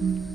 Mm-hmm.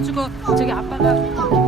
그래가지고 저기 아빠가 음. 걸려?